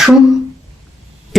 আসুন।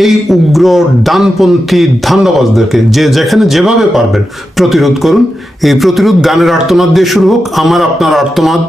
এই উগ্র ডানপন্থী ধান্দাবাজদেরকে যে যেখানে যেভাবে পারবেন প্রতিরোধ করুন। এই প্রতিরোধ গানের আর্তনাদ দিয়ে শুরু হোক, আমার আপনার আর্তনাদ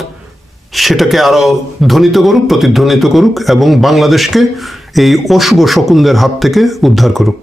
সেটাকে আরও ধ্বনিত করুক, প্রতিধ্বনিত করুক এবং বাংলাদেশকে এই অশুভ শকুনদের হাত থেকে উদ্ধার করুক।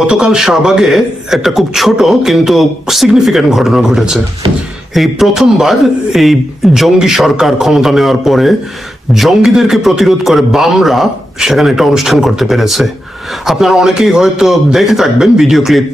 গতকাল শাহবাগে একটা খুব ছোট কিন্তু সিগনিফিক্যান্ট ঘটনা ঘটেছে। এই প্রথমবার এই জঙ্গি সরকার ক্ষমতা নেওয়ার পরে জঙ্গিদেরকে প্রতিরোধ করে বামরা সেখানে একটা অনুষ্ঠান করতে পেরেছে। আপনারা অনেকেই হয়তো দেখে থাকবেন, ভিডিও ক্লিপ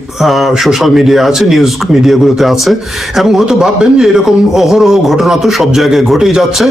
সোশ্যাল মিডিয়া আছে, নিউজ মিডিয়াগুলোতে আছে, এবং হয়তো ভাববেন যে এরকম অহরহ ঘটনা তো সব জায়গায় ঘটেই যাচ্ছে।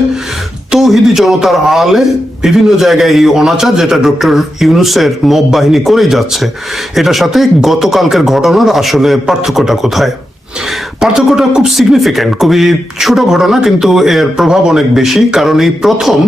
তৌহিদি জনতার আলে বিভিন্ন জায়গায় এই অনাচার যেটা ডক্টর ইউনুসের মব বাহিনী করেই যাচ্ছে, এটার সাথে গতকালকের ঘটনার আসলে পার্থক্যটা কোথায়? পার্থক্যটা খুব সিগনিফিক্যান্ট খুবই ছোট ঘটনা, কিন্তু এর প্রভাব অনেক বেশি। কারণ এই প্রথম,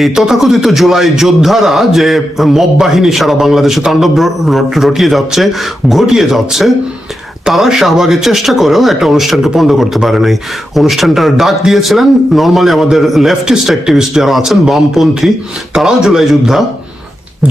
এই তথাকথিত জুলাই যোদ্ধারা যে মব বাহিনী সারা বাংলাদেশে তাণ্ডব রটিয়ে যাচ্ছে, ঘটিয়ে যাচ্ছে, তারা শাহবাগের চেষ্টা করেও একটা অনুষ্ঠানকে পণ্ড করতে পারে নাই। অনুষ্ঠানটার ডাক দিয়েছিলেন, নর্মালি আমাদের লেফটিস্ট অ্যাক্টিভিস্ট যারা আছেন, বামপন্থী, তারাও জুলাই যোদ্ধা,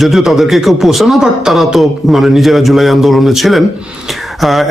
যদিও তাদেরকে কেউ পোষে না বাট তারা তো মানে নিজেরা জুলাই আন্দোলনে ছিলেন।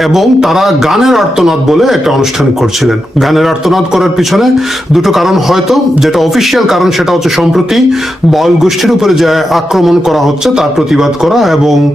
এবং তারা গানের আর্তনাদ বলে একটা অনুষ্ঠান করছিলেন। গানের আর্তনাদ করার পিছনে দুটো কারণ হয়তো। যেটা অফিসিয়াল কারণ সেটা হচ্ছে সম্প্রতি বল গোষ্ঠীর উপরে যে আক্রমণ করা হচ্ছে তার প্রতিবাদ করা এবং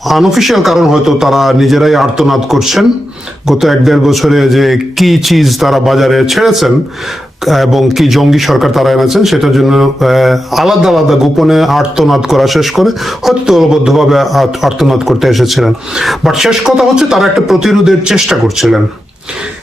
আনঅফিসিয়াল কারণ হয়তো তারা নিজেরাই আর্তনাদ করছেন। গত এক দেড় বছরে যে কি চিজ তারা বাজারে ছেড়েছেন এবং কি জঙ্গি সরকার তারা এনেছেন সেটার জন্য আলাদা আলাদা গোপনে আর্তনাদ করা শেষ করে হয়তো দলবদ্ধভাবে আর্তনাদ করতে এসেছিলেন। বাট শেষ কথা হচ্ছে তারা একটা প্রতিরোধের চেষ্টা করছিলেন।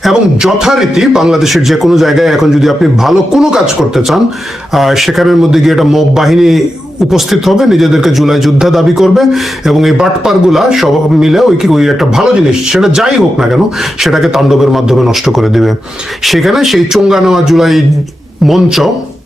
এবং যথারীতি বাংলাদেশের যে কোনো জায়গায় এখন যদি আপনি ভালো কোনো কাজ করতে চান সেখানের মধ্যে গিয়ে একটা মব বাহিনী উপস্থিত হবে, নিজেদেরকে জুলাই যোদ্ধা দাবি করবে এবং এই বাটপারগুলা সব মিলে ওই কি ওই একটা ভালো জিনিস, সেটা যাই হোক না কেন, সেটাকে তাণ্ডবের মাধ্যমে নষ্ট করে দিবে। সেখানে সেই চোঙ্গা নেওয়া জুলাই মঞ্চ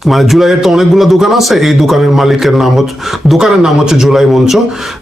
মানে জুলাইয়ের তো অনেকগুলো দোকান আছে, এই দোকানের মালিকের নাম হচ্ছে দোকানের নাম হচ্ছে জুলাই মঞ্চ।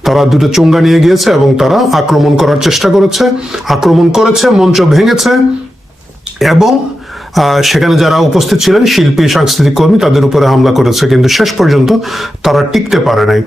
তারা দুটো চোঙ্গা নিয়ে গিয়েছে এবং তারা আক্রমণ করার চেষ্টা করেছে। আক্রমণ করেছে, মঞ্চ ভেঙেছে এবং সেখানে যারা উপস্থিত ছিলেন, শিল্পী, সাংস্কৃতিক কর্মী, তাদের উপরে হামলা করেছে, কিন্তু শেষ পর্যন্ত তারা টিকতে পারে নাই।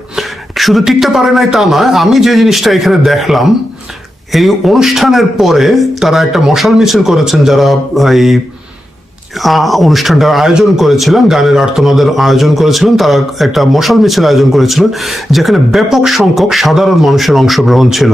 শুধু টিকতে পারে নাই তা নয়, আমি যে জিনিসটা এখানে দেখলাম, এই অনুষ্ঠানের পরে তারা একটা মশাল মিছিল করেছেন যারা এই অনুষ্ঠানটার আয়োজন করেছিলেন, গানের আর্তনাদের আয়োজন করেছিলেন, তারা একটা মশাল মিছিল আয়োজন করেছিলেন, যেখানে ব্যাপক সংখ্যক সাধারণ মানুষের অংশগ্রহণ ছিল।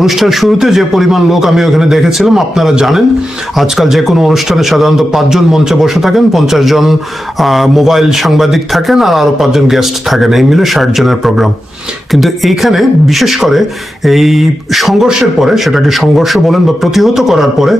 অনুষ্ঠান শুরুতে যে পরিমাণ লোক আমি ওখানে দেখেছিলাম, আপনারা জানেন, আজকাল যে কোনো অনুষ্ঠানে সাধারণত পাঁচজন মঞ্চে বসে থাকেন, পঞ্চাশ জন মোবাইল সাংবাদিক থাকেন আর আরও পাঁচজন গেস্ট থাকেন, এই মিলে ষাট জনের প্রোগ্রাম। কিন্তু এইখানে বিশেষ করে এই সংঘর্ষের পরে, সেটাকে সংঘর্ষ বলেন বা প্রতিহত করার পরে,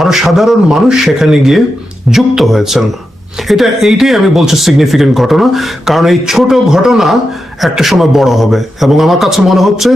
আরও সাধারণ মানুষ সেখানে গিয়ে যুক্ত হয়েছেন। এটা এইটাই আমি বলছি সিগনিফিকেন্ট ঘটনা, কারণ এই ছোট ঘটনা একটা সময় বড় হবে। এবং আমার কাছে মনে হচ্ছে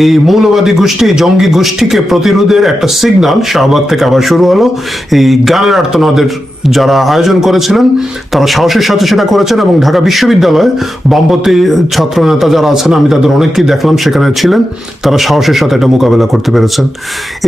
এই মৌলবাদী গোষ্ঠী জঙ্গি গোষ্ঠীকে প্রতিরোধের একটা সিগন্যাল শাহবাগ থেকে আবার শুরু হলো। এই গানের আর্তনাদের যারা আয়োজন করেছিলেন, তারা সাহসের সাথে সেটা করেছেন এবং ঢাকা বিশ্ববিদ্যালয়ে বামপন্থী ছাত্র নেতা যারা আছেন, আমি তাদের অনেককেই দেখলাম, সেখানে ছিলেন। তারা সাহসের সাথে এটা মোকাবেলা করতে পেরেছেন।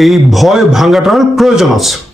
এই ভয় ভাঙাটার প্রয়োজন আছে।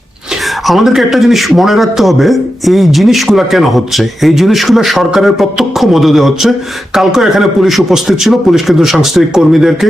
আমাদেরকে একটা জিনিস মনে রাখতে হবে, এই জিনিসগুলা কেন হচ্ছে? এই জিনিসগুলো সরকারের প্রত্যক্ষ মদদে হচ্ছে। কালকে এখানে পুলিশ উপস্থিত ছিল, পুলিশ কিন্তু সাংস্কৃতিক কর্মীদেরকে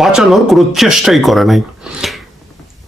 বাঁচানোর কোনো চেষ্টাই করে নাই।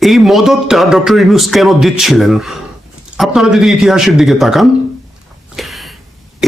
এই মদতটা ডক্টর ইউনুস কেন দিচ্ছিলেন? আপনারা যদি ইতিহাসের দিকে তাকান,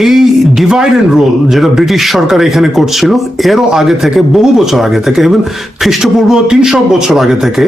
এই ডিভাইড অ্যান্ড রোল যেটা ব্রিটিশ সরকার এখানে করছিল, এরও আগে থেকে, বহু বছর আগে থেকে এবং খ্রিস্টপূর্ব তিনশো বছর আগে থেকে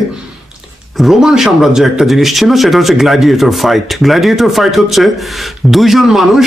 রোমান সাম্রাজ্যে একটা জিনিস ছিল, সেটা হচ্ছে গ্ল্যাডিয়েটর ফাইট গ্ল্যাডিয়েটর ফাইট হচ্ছে দুইজন মানুষ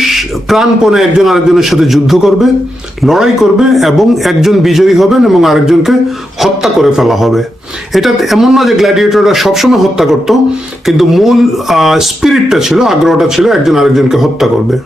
প্রাণপণে একজন আরেকজনের সাথে যুদ্ধ করবে, লড়াই করবে এবং একজন বিজয়ী হবেন এবং আরেকজনকে হত্যা করে ফেলা হবে। এটা এমন না যে গ্ল্যাডিয়েটররা সবসময় হত্যা করত, কিন্তু মূল স্পিরিটটা ছিল, আগ্রহটা ছিল একজন আরেকজনকে হত্যা করবে।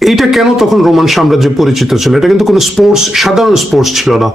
এইটা কেন তখন রোমান সাম্রাজ্যে পরিচিত ছিল? এটা কিন্তু কোনো স্পোর্টস সাধারণ স্পোর্টস ছিল না।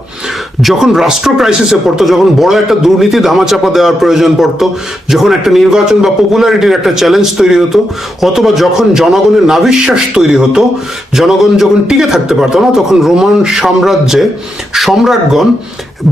যখন রাষ্ট্র ক্রাইসিসে পড়তো, যখন বড় একটা দুর্নীতি ধামাচাপা দেওয়ার প্রয়োজন পড়তো, যখন একটা নির্বাচন বা পপুলারিটির একটা চ্যালেঞ্জ তৈরি হতো, অথবা যখন জনগণের নাবিশ্বাস তৈরি হতো, জনগণ যখন টিকে থাকতে পারতো না, তখন রোমান সাম্রাজ্যে সম্রাটগণ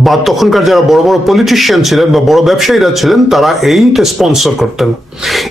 বা তখনকার যারা বড় বড় পলিটিশিয়ান ছিলেন বা বড় ব্যবসায়ীরা ছিলেন, তারা এইটা স্পন্সর করতেন।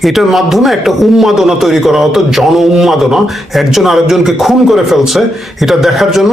এটার মাধ্যমে একটা উন্মাদনা তৈরি করা হতো, জন উন্মাদনা। একজন আরেকজনকে খুন করে ফেলছে, এটা দেখার জন্য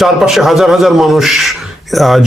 চারপাশে হাজার হাজার মানুষ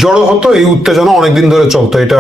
জড়ো হতো। এই উত্তেজনা অনেকদিন ধরে চলতো। এটা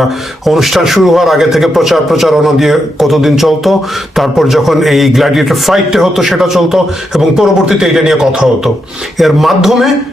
অনুষ্ঠান শুরু হওয়ার আগে থেকে প্রচার প্রচারণা দিয়ে কতদিন চলতো, তারপর যখন এই গ্ল্যাডিয়েটর ফাইটটা হতো, সেটা চলতো এবং পরবর্তীতে এটা নিয়ে কথা হতো। এর মাধ্যমে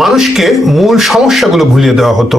মানুষকে মূল সমস্যাগুলো ভুলিয়ে দেওয়া হতো।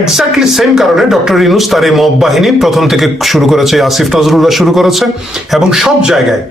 এক্স্যাক্টলি সেম কারণে ডক্টর ইনুস তার এই মব বাহিনী প্রথম থেকে শুরু করেছে, আসিফ নজরুল্লাহ শুরু করেছে, এবং সব জায়গায়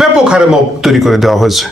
ব্যাপক হারে মব তৈরি করে দেওয়া হয়েছে।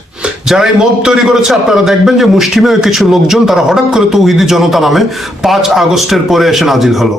যারা এই মব তৈরি করেছে, আপনারা দেখবেন যে মুষ্টিমেয় কিছু লোকজন তারা হঠাৎ করে তৌহিদি জনতা নামে পাঁচ আগস্টের পরে এসে নাজিল হলো।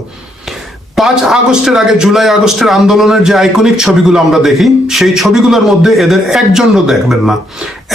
পাঁচ আগস্টের আগে জুলাই আগস্টের আন্দোলনের যে আইকনিক ছবিগুলো আমরা দেখি, সেই ছবিগুলোর মধ্যে এদের একজনও দেখবেন না।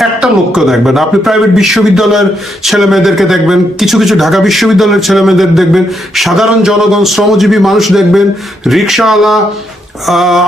একটা লোককেও দেখবেন। আপনি প্রাইভেট বিশ্ববিদ্যালয়ের ছেলে মেয়েদেরকে দেখবেন, কিছু কিছু ঢাকা বিশ্ববিদ্যালয়ের ছেলে মেয়েদের দেখবেন, সাধারণ জনগণ, শ্রমজীবী মানুষ দেখবেন রিক্সাওয়ালা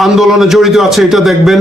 আন্দোলনে জড়িত আছে, এটা দেখবেন।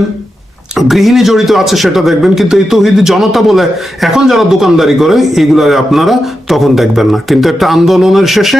গৃহিণী জড়িত আছে, সেটা দেখবেন। কিন্তু এই তৌহিদি জনতা বলে এখন যারা দোকানদারি করে এগুলো আপনারা তখন দেখবেন না। কিন্তু একটা আন্দোলনের শেষে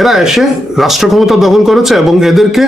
এরা এসে রাষ্ট্র ক্ষমতা দখল করেছে এবং এদেরকে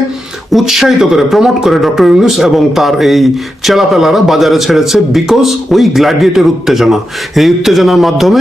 উৎসাহিত করে প্রমোট করে ডক্টর ইউনুস এবং তার এই চেলাপেলারা বাজারে ছেড়েছে বিকজ ওই গ্ল্যাডিয়েটের উত্তেজনা। এই উত্তেজনার মাধ্যমে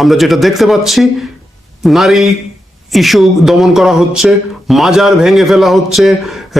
আমরা যেটা দেখতে পাচ্ছি, নারী ইস্যু দমন করা হচ্ছে, মাজার ভেঙে ফেলা হচ্ছে,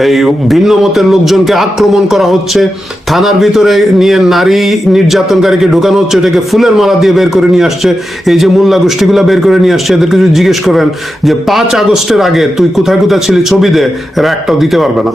এই ভিন্ন মতের লোকজনকে আক্রমণ করা হচ্ছে, থানার ভিতরে নিয়ে নারী নির্যাতনকারীকে ঢোকানো হচ্ছে, এটাকে ফুলের মালা দিয়ে বের করে নিয়ে আসছে, এই যে মোল্লা গোষ্ঠীগুলো বের করে নিয়ে আসছে, এদেরকে যদি জিজ্ঞেস করেন যে পাঁচ আগস্টের আগে তুই কোথায় কোথায় ছিলি, ছবি দে, এরা একটাও দিতে পারবে না।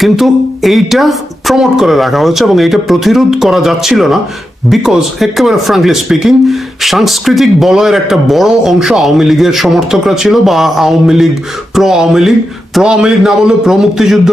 কিন্তু এইটা প্রমোট করে রাখা হচ্ছে এবং এইটা প্রতিরোধ করা যাচ্ছিল না বিকজ একেবারে ফ্রাঙ্কলি স্পিকিং সাংস্কৃতিক বলয়ের একটা বড় অংশ আওয়ামী লীগের সমর্থকরা ছিল বা আওয়ামী লীগ, প্র আওয়ামী লীগ। প্র আওয়ামী লীগ না বললেও প্র মুক্তিযুদ্ধ।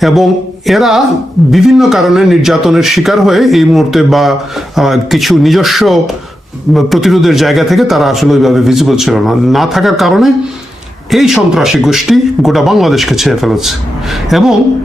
এবং এরা বিভিন্ন কারণে নির্যাতনের শিকার হয়ে এই মুহূর্তে বা কিছু নিজস্ব প্রতিরোধের জায়গা থেকে তারা আসলে ওইভাবে ভিজিবল ছিল না। না থাকার কারণে এই সন্ত্রাসী গোষ্ঠী গোটা বাংলাদেশকে ছেয়ে ফেলেছে। এবং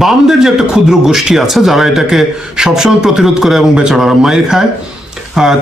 বামদের যে একটা ক্ষুদ্র গোষ্ঠী আছে, যারা এটাকে সবসময় প্রতিরোধ করে এবং বেচারারা মায়ের খায়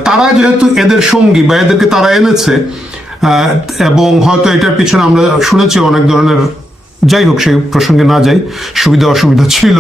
তারা যেহেতু এদের সঙ্গী বা এদেরকে তারা এনেছে এবং হয়তো এটার পিছনে আমরা শুনেছি অনেক ধরনের, যাই হোক সেই প্রসঙ্গে না যাই, সুবিধা অসুবিধা ছিল,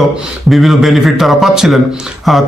বিভিন্ন বেনিফিট তারা পাচ্ছিলেন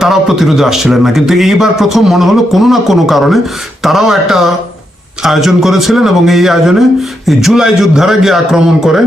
তারাও প্রতিরোধে আসছিলেন না। কিন্তু এইবার প্রথম মনে হলো কোনো না কোনো কারণে তারাও একটা আয়োজন করেছিলেন এবং এই আয়োজনে জুলাই যোদ্ধারা গিয়ে আক্রমণ করে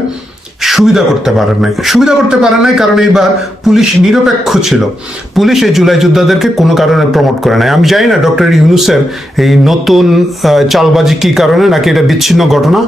সুবিধা করতে পারেন নাই। সুবিধা করতে পারেন নাই কারণ এইবার পুলিশ নিরপেক্ষ ছিল। পুলিশ এই জুলাই যোদ্ধাদেরকে কোনো কারণে প্রমোট করে নাই। আমি জানি না, ডক্টর ইউনুসের এই নতুন চালবাজি কি কারণে নাকি এটা বিচ্ছিন্ন ঘটনা।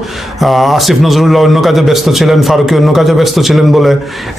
আসিফ নজরুল্লাহ অন্য কাজে ব্যস্ত ছিলেন, ফারুকি অন্য কাজে ব্যস্ত ছিলেন বলে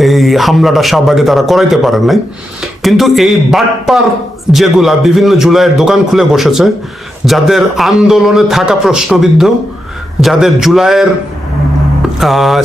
এই হামলাটা শাহবাগে তারা করাইতে পারেন নাই। কিন্তু এই বাটপার যেগুলা বিভিন্ন জুলাইয়ের দোকান খুলে বসেছে, যাদের আন্দোলনে থাকা প্রশ্নবিদ্ধ, যাদের জুলাইয়ের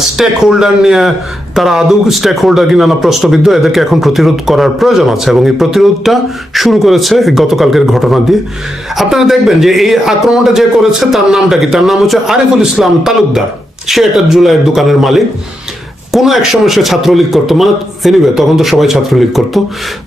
স্টেক হোল্ডার নিয়ে তারা আদৌ স্টেক হোল্ডার কিনা না প্রশ্নবিদ্ধ, এদেরকে এখন প্রতিরোধ করার প্রয়োজন আছে এবং এই প্রতিরোধটা শুরু করেছে গতকালকের ঘটনা দিয়ে। আপনারা দেখবেন যে এই আক্রমণটা যে করেছে, তার নামটা কি? তার নাম হচ্ছে আরিফুল ইসলাম তালুকদার। সে একটা জুলাইয়ের দোকানের মালিক। কোনো এক সময় সে ছাত্রলীগ করতো মানে এনিওয়ে তখন তো সবাই ছাত্রলীগ করতো।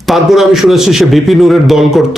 তারপরে আমি শুনেছি সে বিপি নূরের দল করত।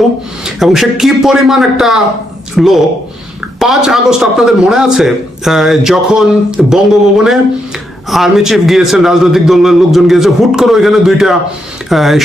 এবং সে কি পরিমাণ একটা লোক পাঁচ আগস্ট আপনাদের মনে আছে যখন বঙ্গভবনে আর্মি চিফ গিয়েছেন, রাজনৈতিক দলের লোকজন গিয়েছে, হুট করে ওইখানে দুইটা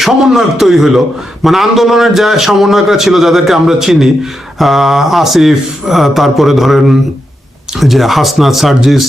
সমন্বয়ক তৈরি হলো। মানে আন্দোলনের যা সমন্বয়করা ছিল যাদেরকে আমরা চিনি আসিফ তারপরে ধরেন যে হাসনাত, সার্জিস,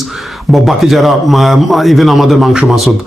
বা বাকি যারা ইভেন আমাদের মাংস মাসুদ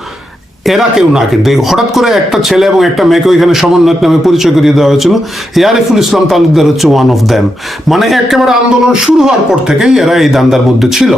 এরা কেউ না, কিন্তু হঠাৎ করে একটা ছেলে এবং একটা মেয়েকে ওইখানে সমন্বয়ক নামে পরিচয় করিয়ে দেওয়া হয়েছিল। এই আরিফুল ইসলাম তালুকদার হচ্ছে ওয়ান অফ দ্যাম মানে একেবারে আন্দোলন শুরু হওয়ার পর থেকেই এরা এই দান্দার মধ্যে ছিল।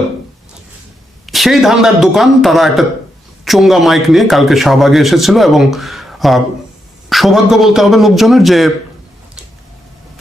সেই ধান্দার দোকান, তারা একটা চোঙ্গা মাইক নিয়ে কালকে শাহবাগে এসেছিল এবং সৌভাগ্য বলতে হবে লোকজনের যে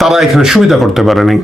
তারা এখানে সুবিধা করতে পারেনি।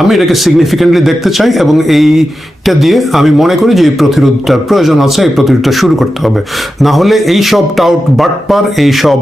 আমি এটাকে সিগনিফিকেন্টলি দেখতে চাই এবং এইটা দিয়ে আমি মনে করি যে এই প্রতিরোধটার প্রয়োজন আছে, এই প্রতিরোধটা শুরু করতে হবে। না হলে এই সব টাউট বাটপার, এই সব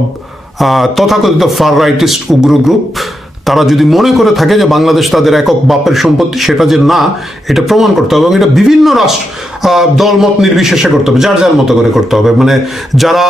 তথাকথিত ফার রাইটিস্ট উগ্র গ্রুপ তারা যদি মনে করে থাকে যে বাংলাদেশ তাদের একক বাপের সম্পত্তি, সেটা যে না, এটা প্রমাণ করতে হবে এবং এটা বিভিন্ন রাষ্ট্র দলমত নির্বিশেষে করতে হবে, যার যার মতো করে করতে হবে। মানে যারা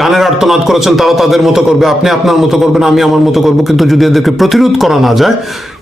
গানের আর্তনাদ করেছেন, তারা তাদের মতো করবে, আপনি আপনার মতো করবেন, আমি আমার মতো করব, কিন্তু যদি এদেরকে প্রতিরোধ করা না যায়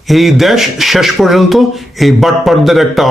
এই দেশ শেষ পর্যন্ত এই বাটপাটদের একটা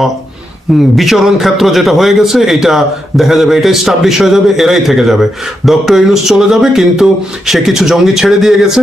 বিচরণ ক্ষেত্র যেটা হয়ে গেছে এটা দেখা যাবে, এটা স্টাবলিশ হয়ে যাবে, এরাই থেকে যাবে। ডক্টর ইউনুস চলে যাবে, কিন্তু সে কিছু জঙ্গি ছেড়ে দিয়ে গেছে।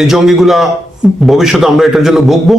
এই জঙ্গিগুলা ভবিষ্যতে আমরা এটার জন্য ভুগবো।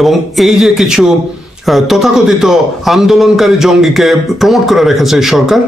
এবং এই যে কিছু তথাকথিত আন্দোলনকারী জঙ্গিকে প্রমোট করে রেখেছে সরকার,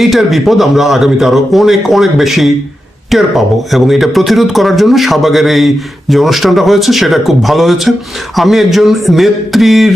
এইটার বিপদ আমরা আগামীতে আরও অনেক অনেক বেশি টের পাবো এবং এটা প্রতিরোধ করার জন্য শাহবাগের এই যে অনুষ্ঠানটা হয়েছে, সেটা খুব ভালো হয়েছে। আমি একজন নেত্রীর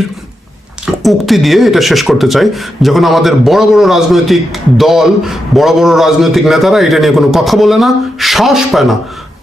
উক্তি দিয়ে এটা শেষ করতে চাই। যখন আমাদের বড় বড় রাজনৈতিক দল, বড় বড় রাজনৈতিক নেতারা এটা নিয়ে কোনো কথা বলে না, সাহস পায় না,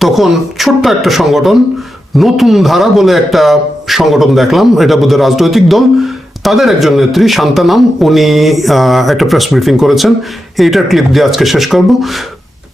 তখন ছোট্ট একটা সংগঠন, নতুন ধারা বলে একটা সংগঠন দেখলাম, এটা বোধহয় রাজনৈতিক দল। তাদের একজন নেত্রী শান্তানাম উনি একটা প্রেস ব্রিফিং করেছেন। এইটার ক্লিপ দিয়ে আজকে শেষ করব।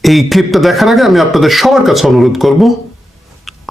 এই ক্লিপটা দেখার আগে আমি আপনাদের সবার কাছে অনুরোধ করব,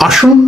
আসুন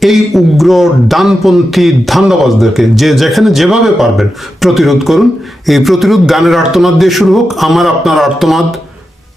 এই উগ্র ডানপন্থী ধান্দাবাজদেরকে যে যেখানে যেভাবে পারবেন প্রতিরোধ করুন। এই প্রতিরোধ গানের আর্তনাদ দিয়ে শুরু হোক, আমার, আপনার আর্তনাদ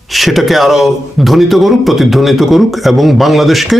সেটাকে আরও ধ্বনিত করুক, প্রতিধ্বনিত করুক এবং বাংলাদেশকে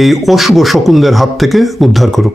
এই অশুভ শকুনদের হাত থেকে উদ্ধার করুক।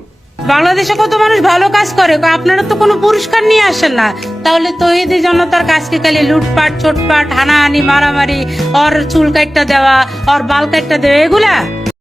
বাংলাদেশে কত মানুষ ভালো কাজ করে? আপনারা তো কোনো পুরস্কার নিয়ে আসেন না। তাহলে তহিদি জনতার কাজকে খালি লুটপাট চোটপাট হানাহানি, মারামারি, ওর চুল কাটটা দেওয়া, ওর বাল কাটটা দেওয়া, এগুলা?